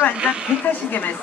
바로 앉아 대타시게 말씀.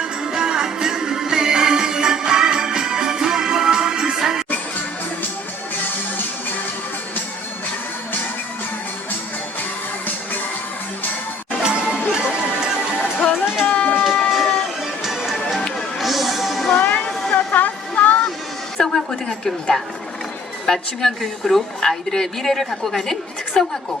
맞춤형 교육으로 아이들의 미래를 갖고 가는 특성화고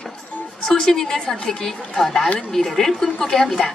소신 있는 선택이 더 나은 미래를 꿈꾸게 합니다.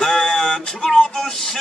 네, 출근호도 씨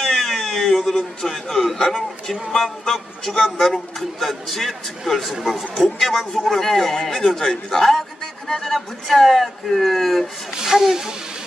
오늘은 저희들 나눔 김만덕 주간 나눔 큰잔치 특별 생방송 공개 방송으로 함께하고 네. 있는 현장입니다. 아 근데 그나저나 문자 그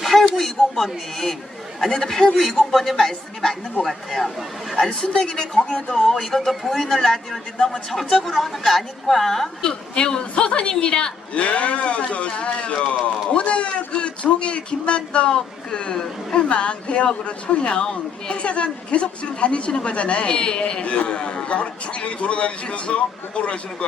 8920번님 아니 근데 8920번님 말씀이 맞는 것 같아요. 아니 순대기네 공해도 이것도 보이는 라디오인데 너무 정적으로 하는 거 아닐까? 배우 서선입니다. 예, 어서 오십시오. 오늘 그 종일 김만덕 그 할망 배역으로 촬영 네. 행사장 계속 지금 다니시는 거잖아요. 예, 예, 예, 그러니까 하루 종일 여기 돌아다니시면서 홍보를 하시는 거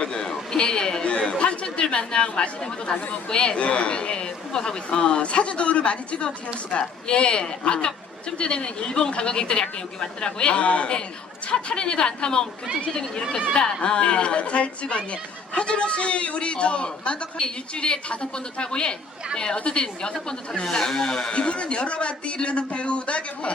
아니에요? 예. 예. 예. 삼촌들 만나고 맛있는 것도 가서 먹고, 예. 예. 예, 홍보하고 있습니다. 어, 사진도 오늘 많이 찍어 재현 씨가. 예. 아까 좀 전에는 일본 관광객들이 약간 여기 왔더라고요. 아. 예. 차 타는데도 안 타면 교통체증을 일으켜주다. 아, 예. 잘 찍었네. 한준호 씨, 우리 저 어. 만덕 예, 일주일에 다섯 번도 타고, 예. 예, 때는 여섯 번도 탑니다. 예. 이분은 여러 바퀴 이르는 배우다. 이게 문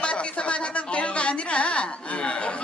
바퀴에서만 하는 배우가 아니라. 예.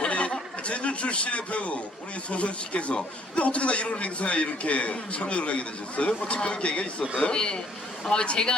우리 제주 출신의 배우 우리 소선 씨께서 근데 어떻게 다 이런 행사에 이렇게 참여를 하게 되셨어요? 뭐 특별한 계기가 있었나요? 예. 어, 제가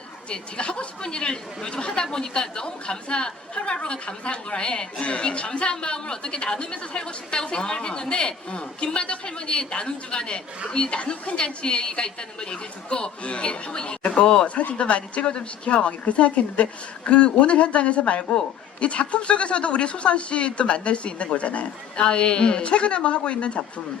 이제 제가 하고 싶은 일을 요즘 하다 보니까 너무 감사, 하루하루가 감사한 거라에 예. 이 감사한 마음을 어떻게 나누면서 살고 싶다고 생각을 아. 했는데 응. 김만덕 할머니 나눔 주간에 이 나눔 큰 잔치가 있다는 걸 얘기를 듣고 예. 한번 얘기 그리고 사진도 많이 찍어 좀 시켜. 막그 생각했는데 그 오늘 현장에서 말고 이 작품 속에서도 우리 소선 씨 또 만날 수 있는 거잖아요. 아 예. 음, 최근에 뭐 하고 있는 작품.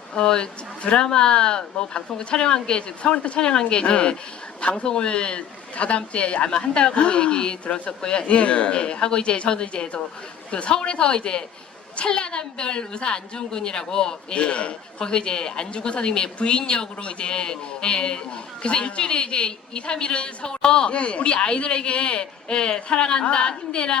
어 드라마 뭐 방송 촬영한 게 지금 서울에서 촬영한 게 이제 응. 방송을 다다음 주에 아마 한다고 얘기 들었었고요. 예. 예, 하고 이제 저는 이제 또 그 서울에서 이제 찬란한 별 의사 안중근이라고 예, 예. 거기서 이제 안중근 선생님의 부인 역으로 이제 예, 그래서 아. 일주일에 이제 2, 3일은 서울로 예, 예. 우리 아이들에게 예, 사랑한다 아. 힘내라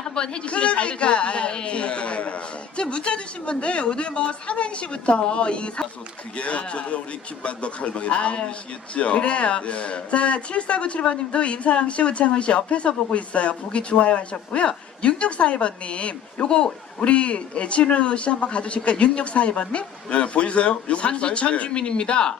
한번 해주시면 잘 그러니까. 좋겠습니다. 예. 예. 지금 문자 주신 분들 오늘 뭐 삼행시부터 이 사... 그래서 그게 저는 우리 김만덕 할망의 아유, 마음이시겠죠? 그래요. 예. 자, 7497번님도 임사영 씨, 우창훈 씨 옆에서 보고 있어요. 보기 좋아요 하셨고요. 6642번님, 요거 우리 예, 진우 씨 한번 가주실까요? 6642번님? 예, 보이세요? 네. 산지천 주민입니다.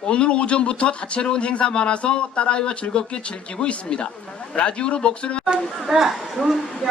오늘 오전부터 다채로운 행사 많아서 딸아이와 즐겁게 즐기고 있습니다. 라디오로 목소리만 가 좋은 구경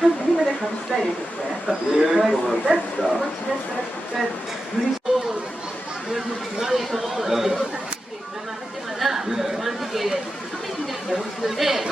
한 힘을 감시다 이랬어요. 예, 고맙습니다. 네. 드라마 할 때마다 네. 저한테 이제 선배님들이 배우시는데 네.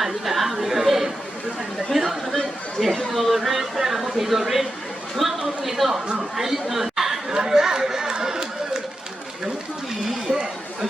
외국어 아니다. 그런데 그렇답니다. 그래서 저는 제주어를 사랑하고 제주어를 중앙방송에서 알리, 어,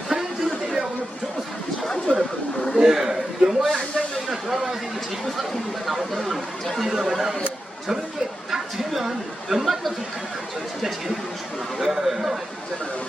사진 찍을 때라고 무조건 사진 잘한 줄 알았거든요. 예. 영화의 한 장면이나 드라마에서 이제 제주 사투리가 나오는 작품 드라마나 저는 이게 딱 들으면 몇 마디만 들으면 저 진짜 제주 보고 싶구나. 네. 있잖아요.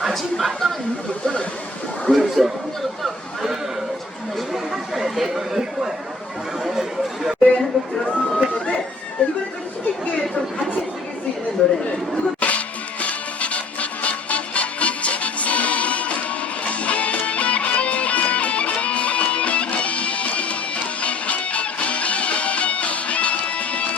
아직 맞다는 인물이 없잖아요. 그렇죠. 한곡 들었으면 좋겠는데 이번에 좀 힘있게 좀 같이 즐길 수 있는 노래.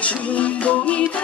주인공이다.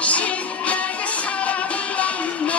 신나게 사랑을 만나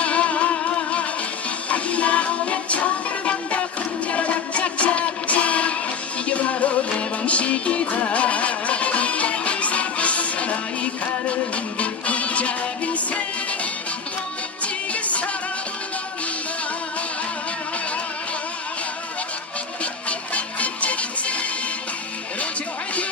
안 나오면 저기로 간다. 군대로 작작작작. 이게 바로 내 방식이다. 제가 화이팅.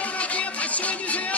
다시 좀 해주세요.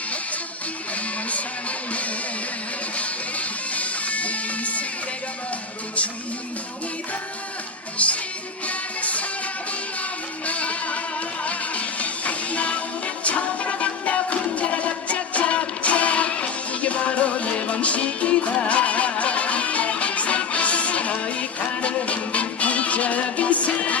길반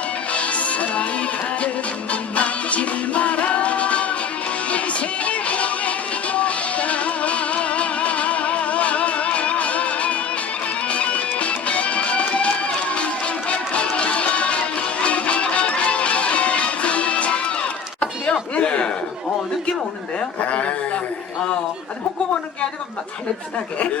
뽀뽀 보는 게 아니고 막 달래피하게. 예.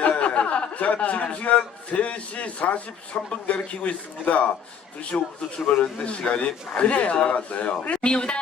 자, 지금 시간 3시 43분 가리키고 있습니다. 2시 5분도 출발했는데 시간이 많이 그래요. 지나갔어요. 미우다.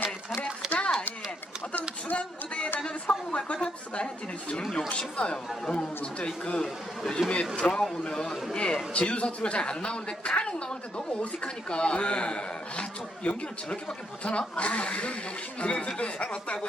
네, 잘해봅시다. 예. 어떤 중앙 무대에다가 성공할 걸 합수가 해지는 씨. 저는 욕심나요. 진짜 이그 요즘에 드라마 보면 예. 제주 사투리가 잘 안 나오는데 까놓 나오는데 너무 어색하니까 네. 아좀 연기를 저렇게밖에 못하나? 아 그런 욕심이 그래서 좀 있는데 살았다고.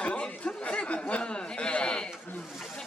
네.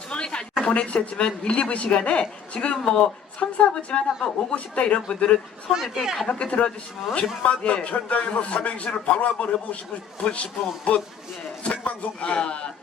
주방에 다 보내주셨지만 1, 2부 시간에 지금 뭐 3, 4부지만 한번 오고 싶다 이런 분들은 손 이렇게 가볍게 들어주시면 김만덕 예. 현장에서 삼행시를 바로 한번 해보고 싶은 싶은 분 예. 생방송 중에. 아,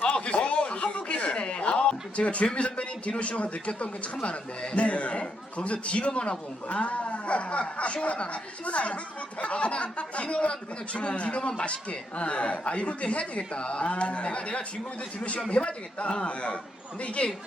아 계세요. 어, 하고 이렇게. 계시네. 아, 제가 주현미 선배님 디노 쇼가 느꼈던 게 참 많은데 네. 거기서 디노만 하고 온 거예요. 아, 쇼는 안 하고. 시원하다. 아 그냥 디노만 그냥 주문 네. 디노만 맛있게. 아, 아 이것도 해야 되겠다. 아. 내가 내가 주인공인데 디노 쇼 한번 해봐야 되겠다. 아. 네. 근데 이게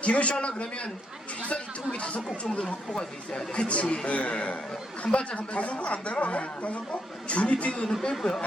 디노 쇼 하려 그러면 최소한 히트곡이 다섯 곡 정도는 확보가 돼 있어야 돼. 그치. 네. 한 발짝 한 다섯 발짝. 곡안 되나? 다섯 곡? 주니트는 빼고요.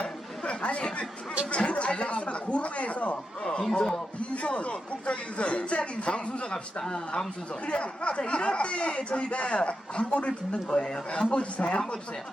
아니, 좀 제일 잘 나가면 고rum에서 빈손. 어, 빈손, 콩짝 인생. 진짜 인생. 다음 순서 갑시다. 아. 다음 순서. 그래, 자 이럴 때 저희가 광고를 듣는 거예요. 광고 주세요. 한번 주세요.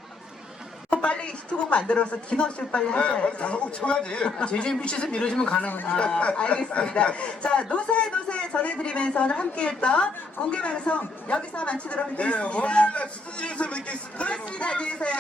빨리 히트곡 만들어서 디너쇼 빨리 네, 빨리 하셔야죠. 다섯 곡 쳐야지. 제주의 밑에서 밀어주면 가능하니까. 아, 알겠습니다. 자, 노세 노세 전해드리면서 오늘 함께했던 공개 방송 여기서 마치도록 네, 하겠습니다. 월요일날 스튜디오에서 뵙겠습니다. 고맙습니다. 안녕히 계세요.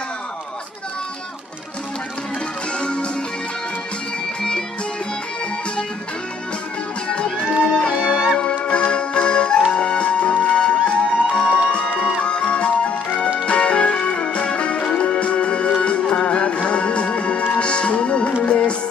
아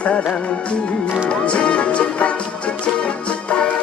사랑이요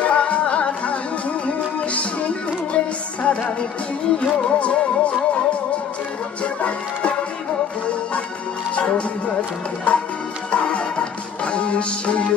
아 당신은 내 사랑이요. 보고 소리마도 당신은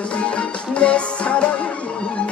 내 사랑이요.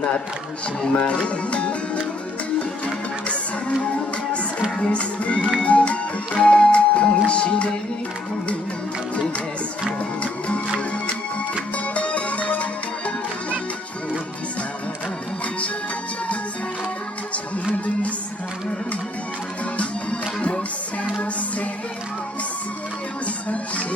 나 당신만 사랑해서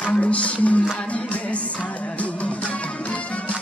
당신만이 내 사랑이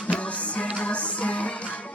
너세 너세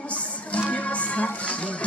웃으며 삽시다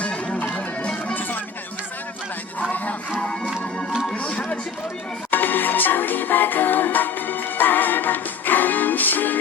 봐봐 당신은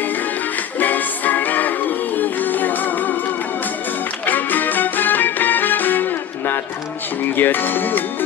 내 사랑이요 나 당신 곁에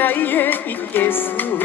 가까이에 있겠소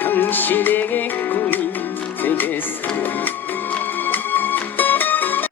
당신에게 꿈이 되겠소.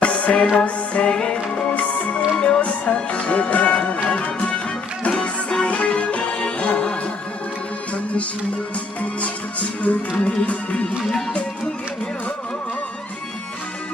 새노새 웃으며 삽시다.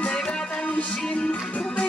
내가 당신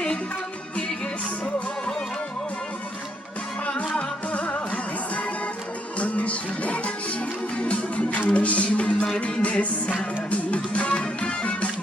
당신만이 내 사랑이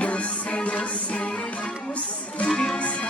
요새 요새 요새 요새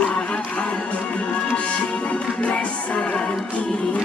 아 당신 내 사랑이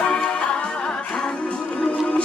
아 당신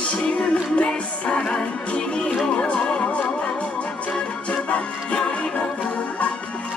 내 사랑이요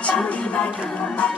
저리 가요